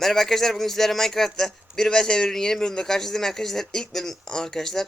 Merhaba arkadaşlar bugün sizlere Minecraft'ta 1 vs 1'in yeni bölümünde karşınızdayım arkadaşlar. İlk bölüm arkadaşlar.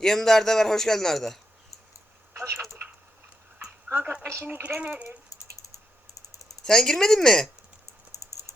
Yanımda Arda var. Hoş geldin Arda. Hoş bulduk. Kanka ben şimdi giremedim. Sen girmedin mi?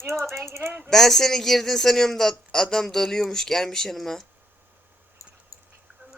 Yo ben giremedim. Ben seni girdin sanıyorum da adam dalıyormuş gelmiş yanıma.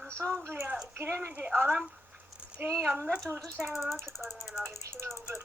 Nasıl oldu ya? Giremedi. Adam senin yanında durdu sen ona tıkladın herhalde. Bir şey oldu.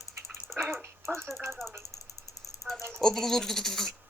Ha, ben- O bu bu bu bu bu.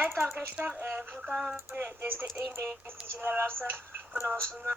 Evet arkadaşlar e, Furkan'ı destekleyin. Benim izleyiciler varsa bana olsunlar.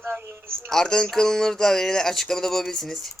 O da gelsin. Arda'nın kanalları da veriler açıklamada bulabilirsiniz.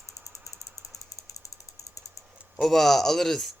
Oba alırız.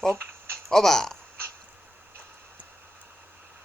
Hop. Oba.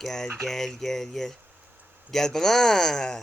Gel gel gel gel. Gel bana.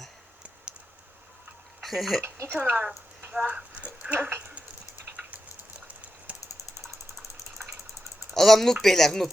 Git ona. Adam noob beyler noob.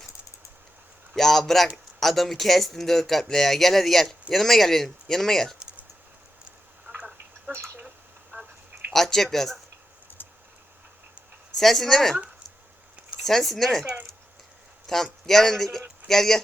Ya bırak adamı kestin dört kalple ya. Gel hadi gel. Yanıma gel benim. Yanıma gel. Aç cep yaz. Sensin değil mi? Sensin değil mi? Tamam. Gel hadi. Gel gel.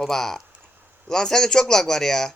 Hoba. Lan sende çok lag var ya.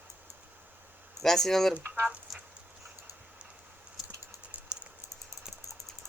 Ben seni alırım.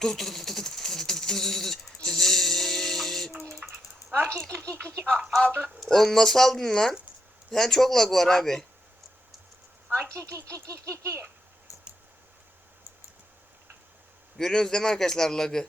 Dur dur dur dur aldım. Oğlum nasıl aldın lan? Sen çok lag var abi. Görüyorsunuz değil mi arkadaşlar lagı?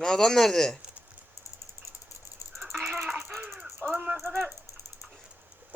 Lan adam nerede?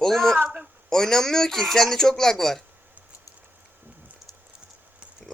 Oğlum o oynanmıyor ki. Sende çok lag var.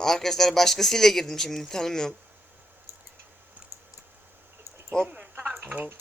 Arkadaşlar başkasıyla girdim şimdi tanımıyorum. Hop. Hop.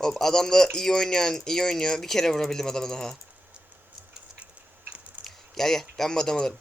Hop adam da iyi oynayan iyi oynuyor. Bir kere vurabildim adamı daha. Gel gel ben bu adamı alırım.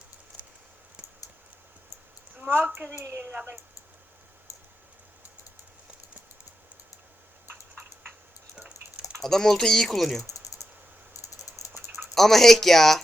Smoke değil abi. Adam olta iyi kullanıyor. Ama hack ya.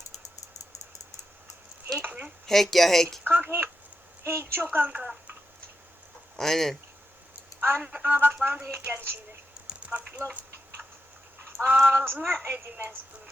Hack mi? Hack ya hack. Kanka hack. Hack çok kanka. Aynen. An Aa, bak bana da hack geldi şimdi. Bak lo. Ağzına ben bunu.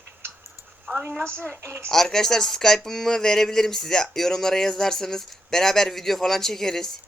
Abi nasıl hack? Arkadaşlar Skype'ımı verebilirim size. Yorumlara yazarsanız beraber video falan çekeriz.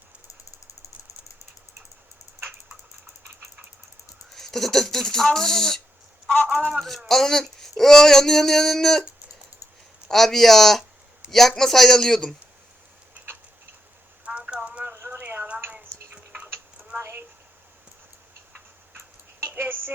Tı tı tı tı. Alırım. Al alamadım. Ananın. Aa, yandı yandı yandı. Abi ya. Yakmasaydı alıyordum. Kanka onlar zor ya alamayız. Onlar hack. Hack vs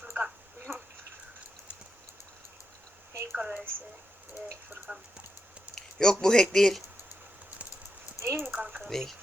Furkan. Hacker vs Furkan. Yok bu hack değil. Değil mi kanka? Değil.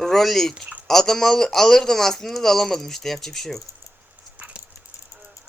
Rolly. Adam al alırdım aslında da alamadım işte yapacak bir şey yok.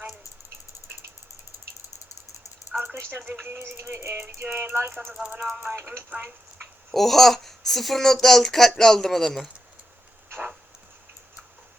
Aynen. Arkadaşlar dediğiniz gibi e, videoya like atıp abone olmayı unutmayın. Oha 0.6 kalple aldım adamı.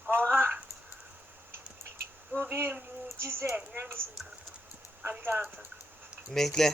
Oha. Bu bir mucize. Neredesin kanka? Abi daha atak. Bekle.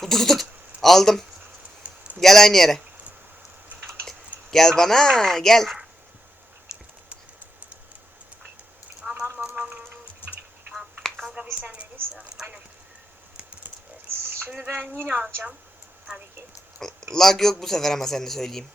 Tut tut. Aldım. Gel aynı yere. Gel bana gel. Aman aman aman. Kanka biz sendeyiz. Aynen. Evet. Şimdi ben yine alacağım. Tabii ki. Lag yok bu sefer ama sen de söyleyeyim.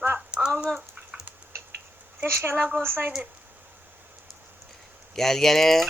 Bak aldım. Keşke lag olsaydı. Gel gel.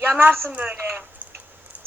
Yanarsın böyle.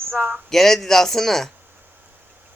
Za. Gel hadi dalsana.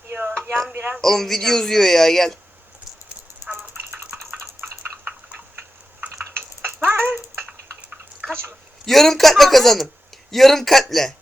Yo yan biraz. Oğlum video uzuyor ya gel. Tamam. Lan. Kaç? Yarım kalple ha. kazandım. Yarım kalple.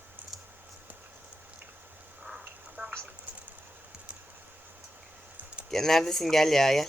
Gel neredesin gel ya gel.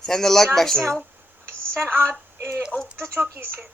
Sen de lag yani başladın. Sen, sen abi, e, okta çok iyisin.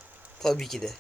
Tabii ki de.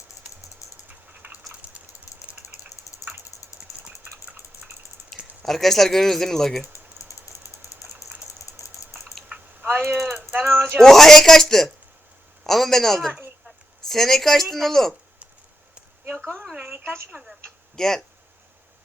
Arkadaşlar görüyorsunuz değil mi lagı? Hayır ben alacağım. Oha hack kaçtı. Ama ben aldım. Yok, Sen hack kaçtın oğlum. Yok oğlum ben kaçmadım. Gel.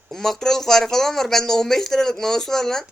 Makrolu fare falan var. Bende 15 liralık mouse var lan.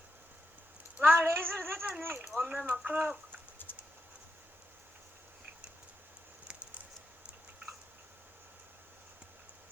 Lan Razer de ne? Onda makro yok.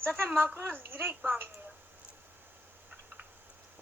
Zaten makro direkt banlıyor.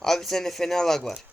Abi sende fena lag var.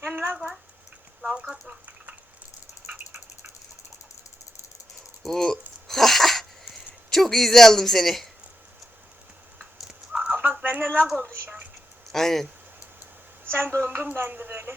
Hem lag var. Lag atma. Oo. Çok iyi aldım seni. Aa, bak bende lag oldu şu an. Aynen. Sen dondun ben de böyle.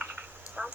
Tamam.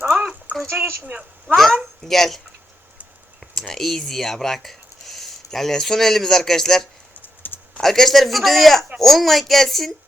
Lan kılıca geçmiyor. Lan! Gel. Gel. Ha, easy ya bırak. Gel ya son elimiz arkadaşlar. Arkadaşlar videoya 10 like gelsin.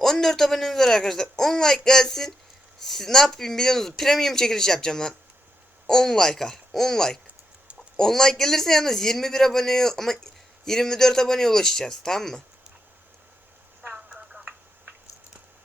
14 abonemiz var arkadaşlar. 10 like gelsin. Siz ne yapayım biliyor musunuz? Premium çekiliş yapacağım lan. 10 like'a. 10 like. 10 like gelirse yalnız 21 aboneye ama 24 aboneye ulaşacağız. Tamam mı? Tamam kanka.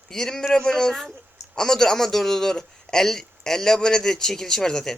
21 abone olsun. Ama dur ama dur dur dur. 50 50 abone de çekilişi var zaten.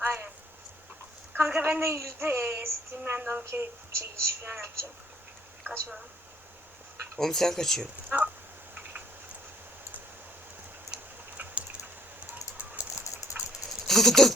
Aynen. Kanka ben de yüzde e, Steam'den de okey çekiliş falan yapacağım. Kaçma lan. Oğlum sen kaçıyorsun. Tut tut tut.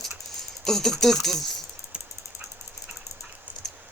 Tut tut tut tut.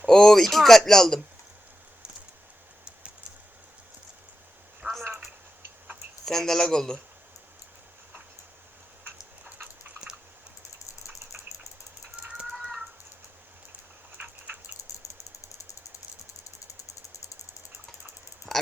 Oo iki Tamam. kalpli aldım. Ana. Sende lag oldu.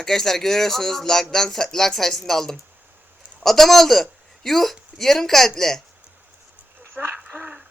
Arkadaşlar görüyorsunuz lagdan lag sayesinde aldım. Adam aldı. Yuh yarım kalple.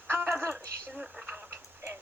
Kanka dur. Şunu... Evet.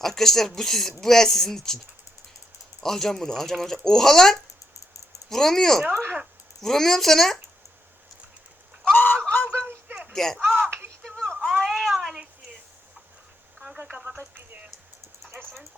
Arkadaşlar bu siz bu el sizin için. Alacağım bunu alacağım alacağım. Oha lan. Vuramıyorum. Yok. Vuramıyorum sana. Aa aldım işte. Gel. Aa işte bu. AE aleti. Kanka kapatak gidiyor.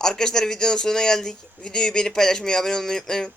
Arkadaşlar videonun sonuna geldik. Videoyu beğenip paylaşmayı, abone olmayı unutmayın.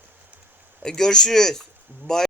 Görüşürüz. Bye.